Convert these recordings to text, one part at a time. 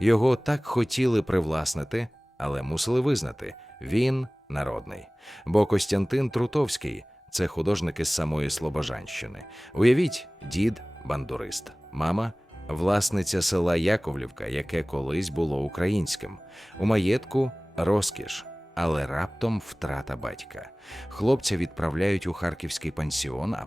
Його так хотіли привласнити, але мусили визнати він народний. Бо Костянтин Трутовський це художник із самої Слобожанщини. Уявіть, дід бандурист, мама власниця села Яковлівка, яке колись було українським. У маєтку розкіш, але раптом втрата батька. Хлопця відправляють у харківський пансіон, а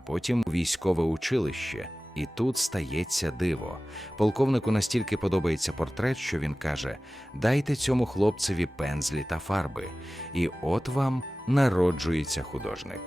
потім у військове училище. І тут стається диво. Полковнику настільки подобається портрет, що він каже: дайте цьому хлопцеві пензлі та фарби. І от вам народжується художник.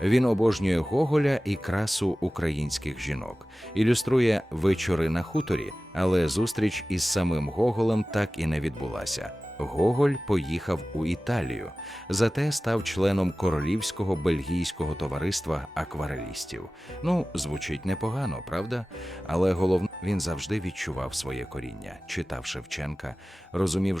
Він обожнює Гоголя і красу українських жінок, ілюструє вечори на хуторі, але зустріч із самим Гоголем так і не відбулася. Гоголь поїхав у Італію, зате став членом королівського бельгійського товариства акварелістів. Ну, звучить непогано, правда? Але головне, він завжди відчував своє коріння, читав Шевченка, розумів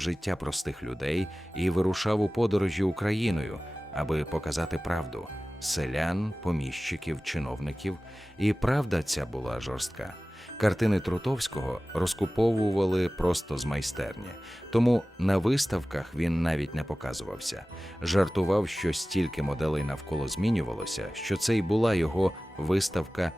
життя простих людей і вирушав у подорожі Україною, аби показати правду селян, поміщиків, чиновників. І правда ця була жорстка. Картини Трутовського розкуповували просто з майстерні, тому на виставках він навіть не показувався. Жартував, що стільки моделей навколо змінювалося, що це й була його виставка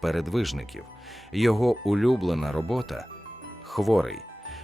передвижників, його улюблена робота хворий.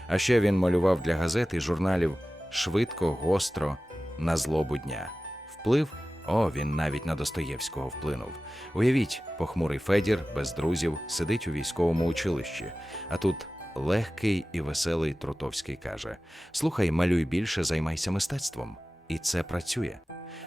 А ще він малював для газет і журналів швидко, гостро, на злобу дня. Вплив о, він навіть на Достоєвського вплинув. Уявіть, похмурий Федір без друзів сидить у військовому училищі, а тут легкий і веселий Трутовський каже: Слухай, малюй більше, займайся мистецтвом. І це працює.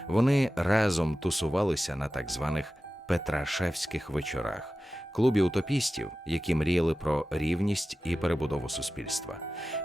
Вони разом тусувалися на так званих Петрашевських вечорах, клубі утопістів, які мріяли про рівність і перебудову суспільства.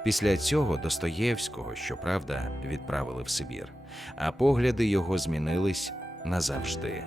Після цього Достоєвського, щоправда, відправили в Сибір, а погляди його змінились назавжди.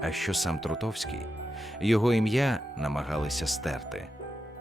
А що сам Трутовський? Його ім'я намагалися стерти.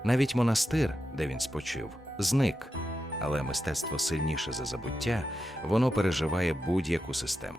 Навіть монастир, де він спочив, зник. Але мистецтво сильніше за забуття, воно переживає будь-яку систему.